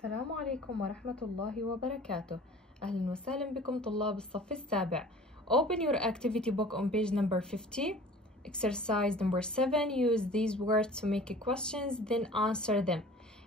السلام عليكم ورحمة الله وبركاته. أهلا وسهلا بكم طلاب الصف السابع. Open your activity book on page number 50 Exercise number 7 Use these words to make questions then answer them.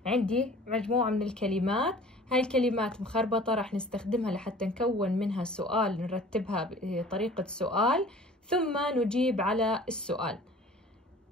عندي مجموعة من الكلمات. هاي الكلمات مخربطة راح نستخدمها لحتى نكون منها سؤال نرتبها بطريقة سؤال ثم نجيب على السؤال.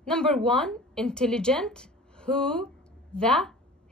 Number 1 Intelligent. Who The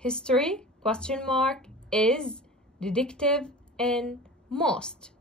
History question mark is detective in most.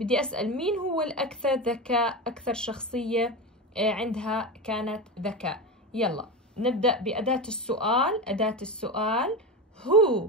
بدي أسأل مين هو الأكثر ذكاء أكثر شخصية آه، عندها كانت ذكاء؟ يلا نبدأ بأداة السؤال. أداة السؤال who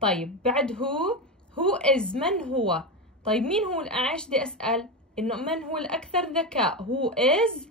طيب بعد who who is من هو؟ طيب مين هو الأعش بدي أسأل إنه من هو الأكثر ذكاء؟ who is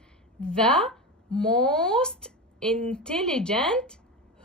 the most intelligent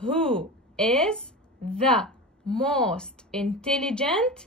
who is the most intelligent.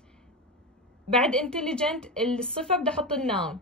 بعد intelligent الصفة بدي أحط النون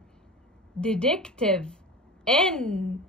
detective in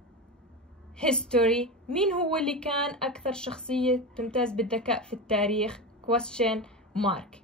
history. مين هو اللي كان أكثر شخصية تمتاز بالذكاء في التاريخ؟ Question mark.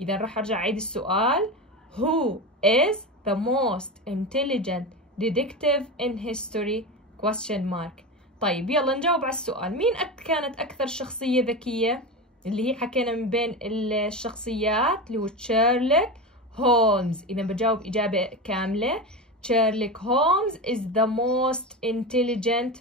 إذا راح أرجع أعيد السؤال. Who is the most intelligent detective in history? Question mark. طيب يلا نجاوب على السؤال. مين كانت أكثر شخصية ذكية؟ اللي هي حكينا من بين الشخصيات اللي هو شيرلوك هولمز. إذا بجاوب إجابة كاملة شيرلوك هولمز is the most intelligent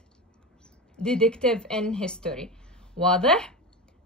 detective in history. واضح؟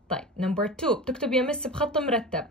طيب number 2 بتكتب يا مس بخط مرتب.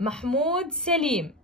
محمود سليم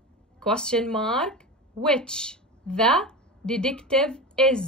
question mark which the detective is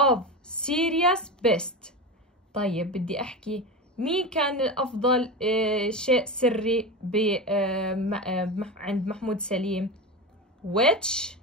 of serious best. طيب بدي أحكي مين كان أفضل آه، شيء سري آه، آه، عند محمود سليم which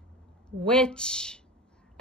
which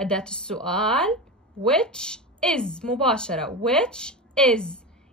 أداة السؤال which is مباشرة which is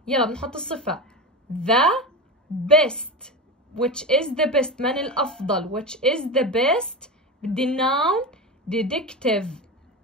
يلا بنحط الصفة the best which is the best من الأفضل which is the best بدي noun detective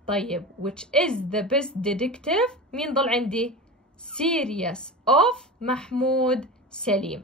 طيب which is the best detective مين ضل عندي serious of محمود سليم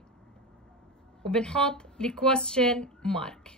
وبنحط question mark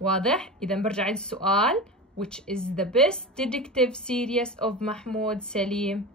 واضح؟ إذا برجع السؤال which is the best detective series of محمود سليم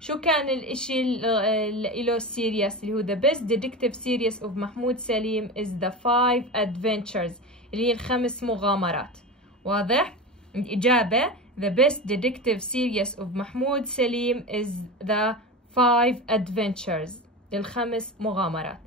شو كان الاشي اللي له serious اللي هو the best detective series of محمود سليم is the five adventures اللي هي الخمس مغامرات واضح؟ الإجابة the best detective series of محمود سليم is the five adventures. الخمس مغامرات.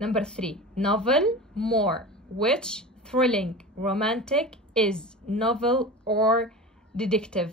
Number three novel more which thrilling romantic is novel or detective.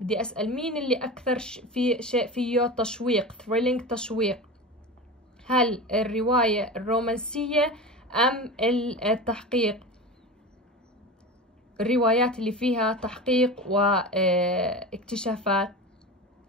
بدي أسأل مين اللي أكثر في شيء فيه تشويق thrilling تشويق؟ هل الرواية الرومانسية أم التحقيق؟ الروايات اللي فيها تحقيق واكتشافات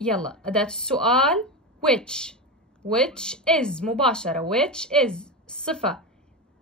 يلا أداة السؤال which which is مباشرة which is صفة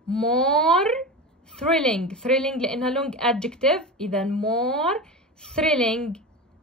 more thrilling thrilling لأنها long adjective إذا more thrilling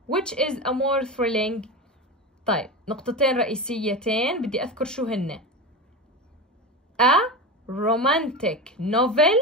which is a more thrilling طيب نقطتين رئيسيتين بدي أذكر شو هن a romantic novel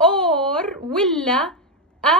or ولا a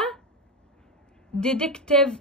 detective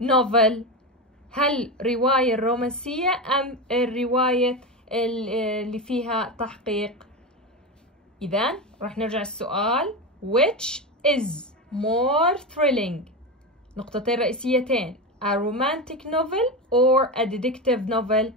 novel هل رواية رومانسية أم الرواية اللي فيها تحقيق؟ إذا راح نرجع السؤال. Which is more thrilling? نقطتين رئيسيتين. A romantic novel or a detective novel?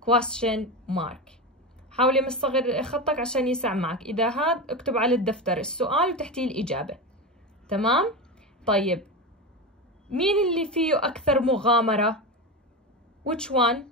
Question mark. حاولي مصغر خطك عشان يسع معك. إذا هاد اكتب على الدفتر السؤال وتحتيه الإجابة. تمام؟ طيب. مين اللي فيه أكثر مغامرة؟ Which one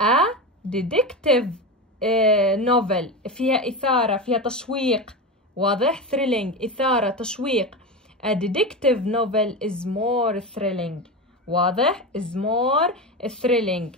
a detective uh, novel فيها إثارة فيها تشويق واضح thrilling إثارة تشويق a detective novel is more thrilling واضح is more thrilling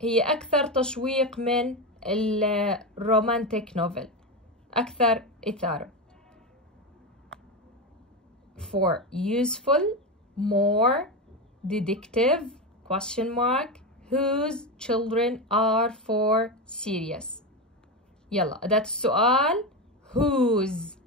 هي أكثر تشويق من الرومانتيك نوفل أكثر إثارة for useful more detective question mark whose children are for serious يلا أداة السؤال whose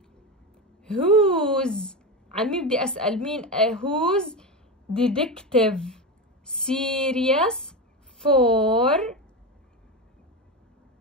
whose عن مين بدي أسأل مين uh, whose detective serious for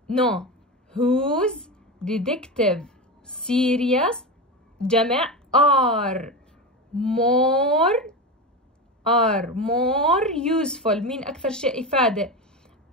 no whose detective serious جمع are more are more useful مين أكثر شيء إفادة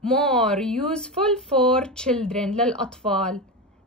more useful for children للأطفال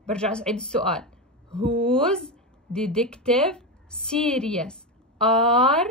برجع أعيد السؤال whose detective serious are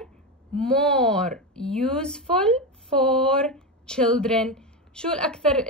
more useful for children شو الأكثر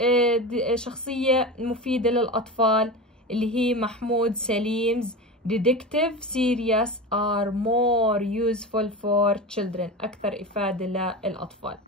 شخصية مفيدة للأطفال اللي هي محمود سليمز detective serious are more useful for children أكثر إفادة للأطفال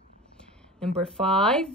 number five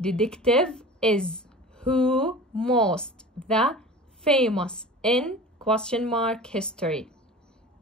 detective is who most the famous in question mark history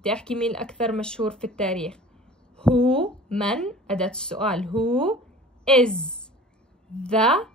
بدي أحكي مين الأكثر مشهور في التاريخ who من أداة السؤال who is the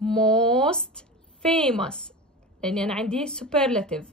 most famous لأني أنا عندي superlative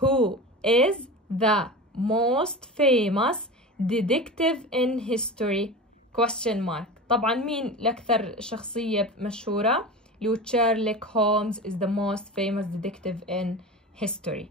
who is the most famous detective in history question mark طبعا مين الأكثر شخصية مشهورة اللي هو تشارليك هولمز is the most famous detective in history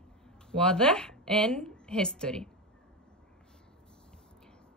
واضح in history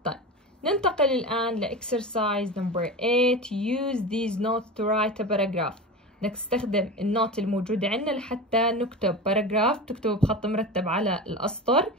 طيب ننتقل الآن ل exercise number 8 use these notes to write a paragraph بدك تستخدم ال notes الموجودة عندنا لحتى نكتب paragraph تكتبه بخط مرتب على الأسطر.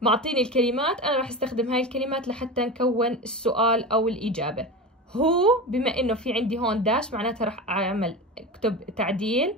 معطيني الكلمات أنا راح أستخدم هاي الكلمات لحتى نكون السؤال أو الإجابة. هو بما إنه في عندي هون dash معناتها راح أعمل أكتب تعديل.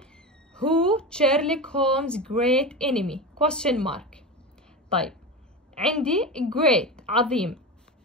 هو تشيرليك هولمز great enemy question mark. طيب عندي great عظيم.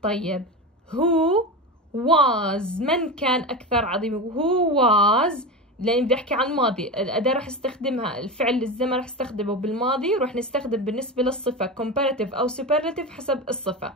طيب هو was. من كان أكثر عظيم؟ who was. لأني بدي أحكي عن ماضي الأداة راح أستخدمها. الفعل الزمن راح أستخدمه بالماضي وراح نستخدم بالنسبة للصفة. comparative أو superlative حسب الصفة.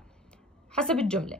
حسب الجملة.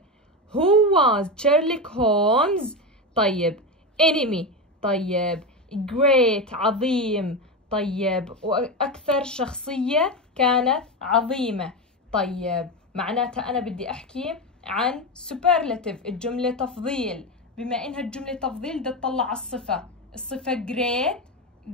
who was. Sherlock Holmes. طيب. Enemy. طيب. Great. عظيم. طيب. وأكثر شخصية كانت عظيمة. طيب. معناتها أنا بدي أحكي عن superlative الجملة تفضيل. بما إنها الجملة تفضيل بدي تطلع على الصفة. الصفة great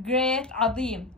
great عظيم.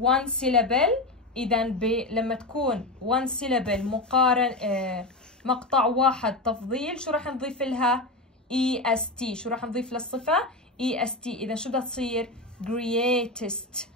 One syllable إذا لما تكون one syllable مقارن آه مقطع واحد تفضيل شو راح نضيف لها؟ Est شو راح نضيف للصفة؟ Est إذا شو بدها تصير؟ greatest.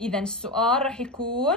إذا السؤال راح يكون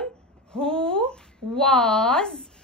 who was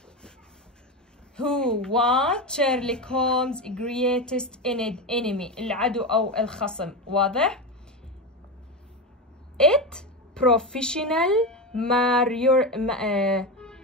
هو وات شيرلوك هولمز greatest enemy العدو أو الخصم. واضح؟ it professor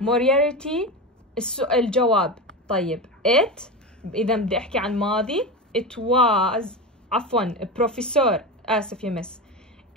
موريارتي السؤال الجواب. طيب. it إذا بدي أحكي عن ماضي. it was عفوا بروفيسور آسف يا مس.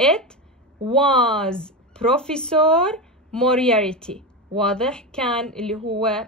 it was professor موريارتي واضح؟ كان اللي هو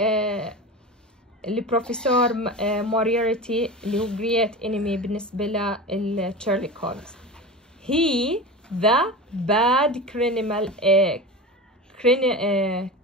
آه اللي بروفيسور موريارتي اللي هو great enemy بالنسبة لشيرلوك هولمز he the bad criminal uh,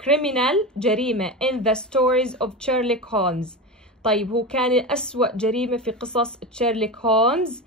criminal جريمة in the stories of Sherlock Holmes طيب هو كان أسوأ جريمة في قصص تشيرلوك هولمز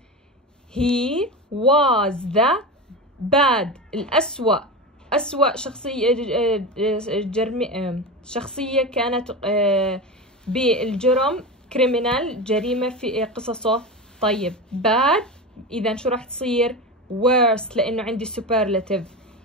he was the bad الأسوأ أسوأ شخصية جرم شخصية كانت بالجرم كريمنال جريمة في قصصه طيب bad إذا شو راح تصير worst لأنه عندي superlative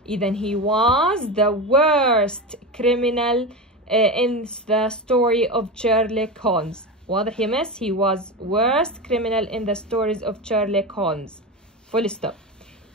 إذا he was the worst criminal in the story of Sherlock Holmes واضح يا مس he was worst criminal in the stories of Sherlock Holmes full stop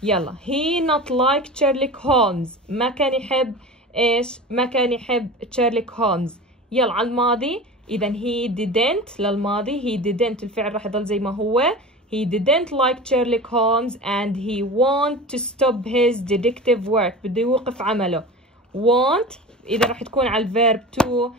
يلا he not like Sherlock Holmes ما كان يحب ايش ما كان يحب Sherlock Holmes يلا على الماضي اذا he didn't للماضي he didn't الفعل راح يضل زي ما هو he didn't like Sherlock Holmes and he want to stop his detective work بده يوقف عمله want إذا راح تكون على الفيرب to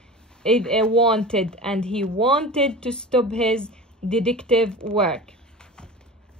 wanted and he wanted to stop his detective work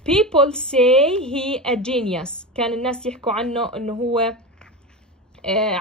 people say he a genius كان الناس يحكوا عنه انه هو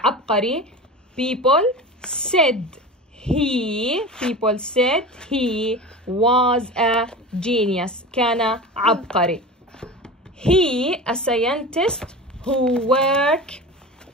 عبقري people said he people said he was a genius كان عبقري he a scientist who work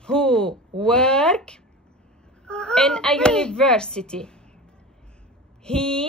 who work in a university he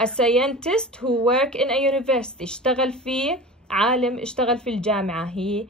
a scientist who work in a university اشتغل في عالم اشتغل في الجامعة he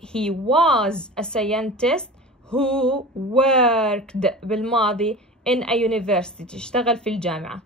he was a scientist who worked بالماضي in a university اشتغل في الجامعة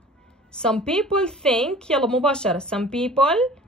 some people think يلا مباشرة some people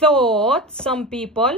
thought some people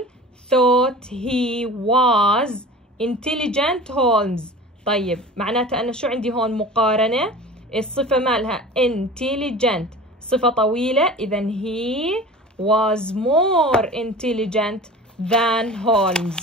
thought he was intelligent Holmes طيب معناتها أنا شو عندي هون مقارنة الصفة مالها intelligent صفة طويلة إذا he was more intelligent than Holmes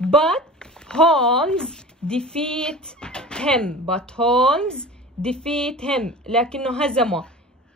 but Holmes defeat him but Holmes defeat him لكنه هزمه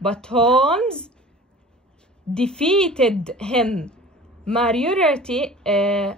but Holmes defeated him Moriarty uh,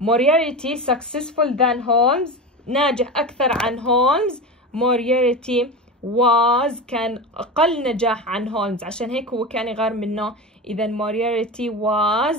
Moriarty successful than Holmes ناجح أكثر عن هولمز Moriarty was كان أقل نجاح عن هولمز. عشان هيك هو كان يغار منه إذا Moriarty was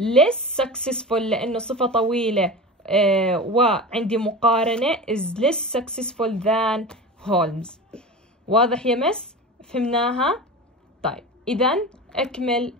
less successful لأنه صفة طويلة uh, وعندي مقارنة is less successful than Holmes واضح يا مس؟ فهمناها؟ طيب إذا أكمل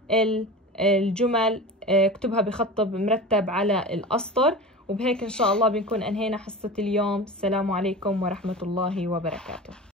الجمل اكتبها بخط مرتب على الأسطر. وبهيك إن شاء الله بنكون أنهينا حصة اليوم. السلام عليكم ورحمة الله وبركاته.